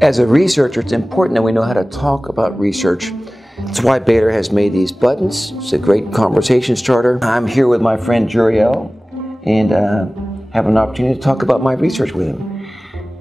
As a researcher, it's important that we know how to talk about research. That's why Baylor has made these buttons. It's a great conversation starter. I'm here with my friend Juriel and uh, have an opportunity to talk about my research with him.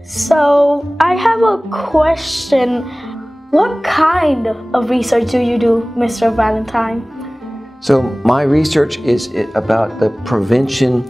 So, I have a question. What kind of research do you do, Mr. Ballantyne? So, my research is about the prevention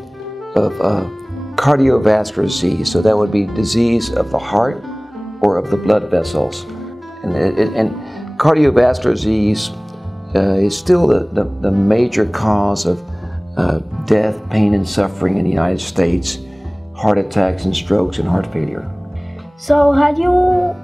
of uh, cardiovascular disease. So, that would be disease of the heart or of the blood vessels. And, it, and cardiovascular disease uh, is still the, the, the, major cause of uh, death, pain, and suffering in the United States heart attacks and strokes and heart failure. So, had you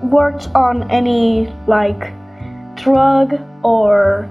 worked on any like drug or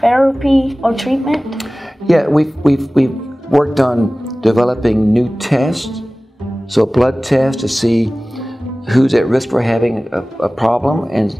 therapy or treatment? Yeah, we've, we've, we've worked on developing new tests. So, blood tests to see who's at risk for having a, a problem, and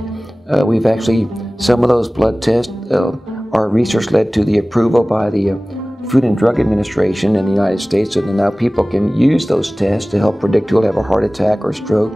uh, we've actually some of those blood tests. Uh, our research led to the approval by the uh, Food and Drug Administration in the United States, that now people can use those tests to help predict who will have a heart attack or stroke.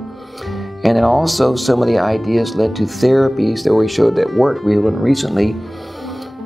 And then also some of the ideas led to therapies that we showed that worked. We went recently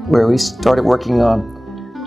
where we started working on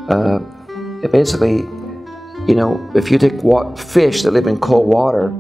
uh, basically, you know, if you take fish that live in cold water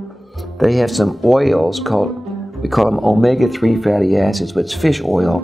they have some oils called, we call them omega-3 fatty acids, but it's fish oil.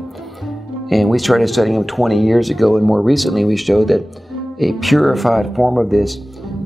And we started studying them 20 years ago, and more recently we showed that a purified form of this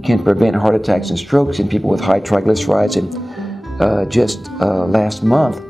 can prevent heart attacks and strokes in people with high triglycerides. And uh, just uh, last month,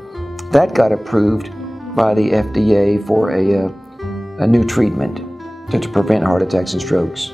that got approved by the FDA for a, uh, a new treatment to, to prevent heart attacks and strokes.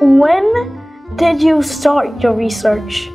When did you start your research?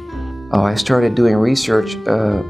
Uh, I started doing research uh,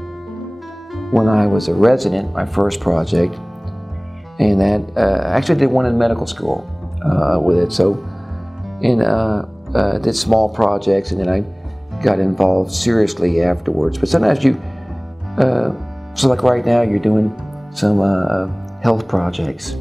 when I was a resident, my first project, and that uh, I actually did one in medical school uh, with it. So, and uh, uh, did small projects, and then I got involved seriously afterwards. But sometimes you, so like right now, you're doing some health projects.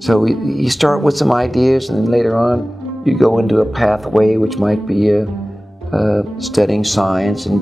So you start with some ideas, and then later on, you go into a pathway which might be a studying science and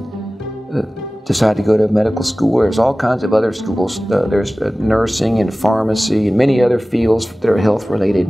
uh, decide to go to medical school. There's all kinds of other schools. Uh, there's uh, nursing and pharmacy and many other fields that are health related.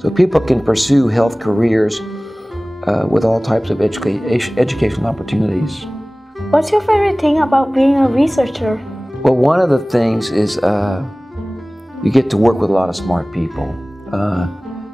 So people can pursue health careers uh, with all types of educa educational opportunities. What's your favorite thing about being a researcher? Well, one of the things is uh, you get to work with a lot of smart people.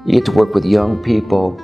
you get to work with young people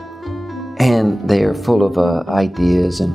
and they are full of uh, ideas and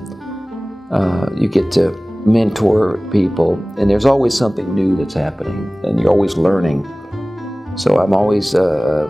uh, you get to mentor people and there's always something new that's happening and you're always learning. So i'm always uh,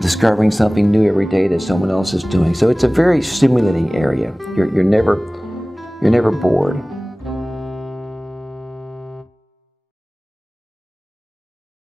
discovering something new every day that someone else is doing. So it's a very stimulating area. You're, you're never you're never bored